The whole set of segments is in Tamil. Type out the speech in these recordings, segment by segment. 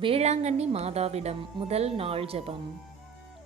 வேளாங்கண்ணி மாதாவிடம் முதல் நாள் ஜபம்.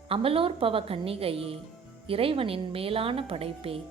அமலோற்பவ கன்னிகையே இறைவனின் மேலான படைப்பே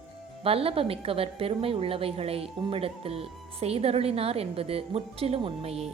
வல்லபமிக்கவர் பெருமை உள்ளவைகளை உம்மிடத்தில் செய்தருளினார் என்பது முற்றிலும் உண்மையே.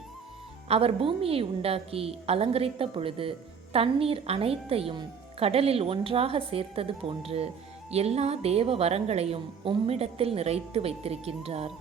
அவர் பூமியை உண்டாக்கி அலங்கரித்த பொழுது தண்ணீர் அனைத்தையும் கடலில் ஒன்றாக சேர்த்தது போன்று எல்லா தேவ வரங்களையும் உம்மிடத்தில் நிறைத்து வைத்திருக்கின்றார்.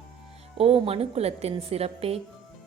ஓ மனுக்குலத்தின் சிறப்பே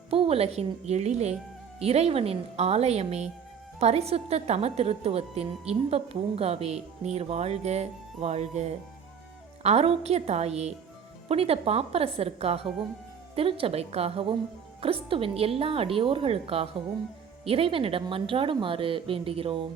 பூவுலகின் எழிலே இறைவனின் ஆலயமே பரிசுத்த தம திருத்துவத்தின் இன்ப பூங்காவே நீர் வாழ்க வாழ்க. ஆரோக்கிய தாயே புனித பாப்பரசருக்காகவும் திருச்சபைக்காகவும் கிறிஸ்துவின் எல்லா அடியோர்களுக்காகவும் இறைவனிடம் மன்றாடுமாறு வேண்டுகிறோம்.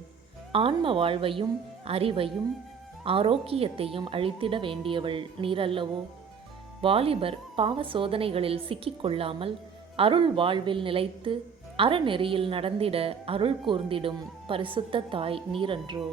ஆன்ம வாழ்வையும் அறிவையும் ஆரோக்கியத்தையும் அழித்திட வேண்டியவள் நீரல்லவோ? வாலிபர் பாவ சோதனைகளில் சிக்கிக்கொள்ளாமல் அருள் வாழ்வில் நிலைத்து அறநெறியில் நடந்திட அருள் கூர்ந்திடும் பரிசுத்த தாய் நீரன்றோ.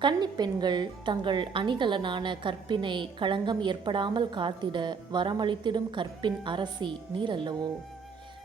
கன்னிப்பெண்கள் தங்கள் அணிகலனான கற்பினை களங்கம் ஏற்படாமல் காத்திட வரமளித்திடும் கற்பின் அரசி நீரல்லவோ.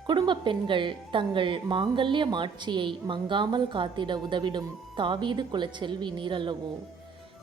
குடும்பப் பெண்கள் தங்கள் மாங்கல்ய மாட்சியை மங்காமல் காத்திட உதவிடும் தாவீது குலச்செல்வி நீரல்லவோ.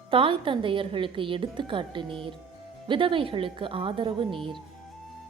தாய் தந்தையர்களுக்கு எடுத்துக்காட்டு நீர் விதவைகளுக்கு ஆதரவு நீர்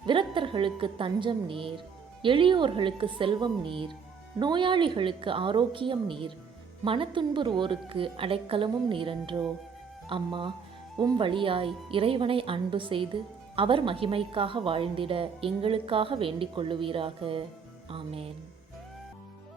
விரத்தர்களுக்கு தஞ்சம் நீர் எளியோர்களுக்கு செல்வம் நீர் நோயாளிகளுக்கு ஆரோக்கியம் நீர் மனத்துன்புறுவோருக்கு அடைக்கலமும் நீரன்றோ. அம்மா உம் வழியாய் இறைவனை அன்பு செய்து அவர் மகிமைக்காக வாழ்ந்திட எங்களுக்காக வேண்டிக் கொள்ளுவீராக. ஆமேன்.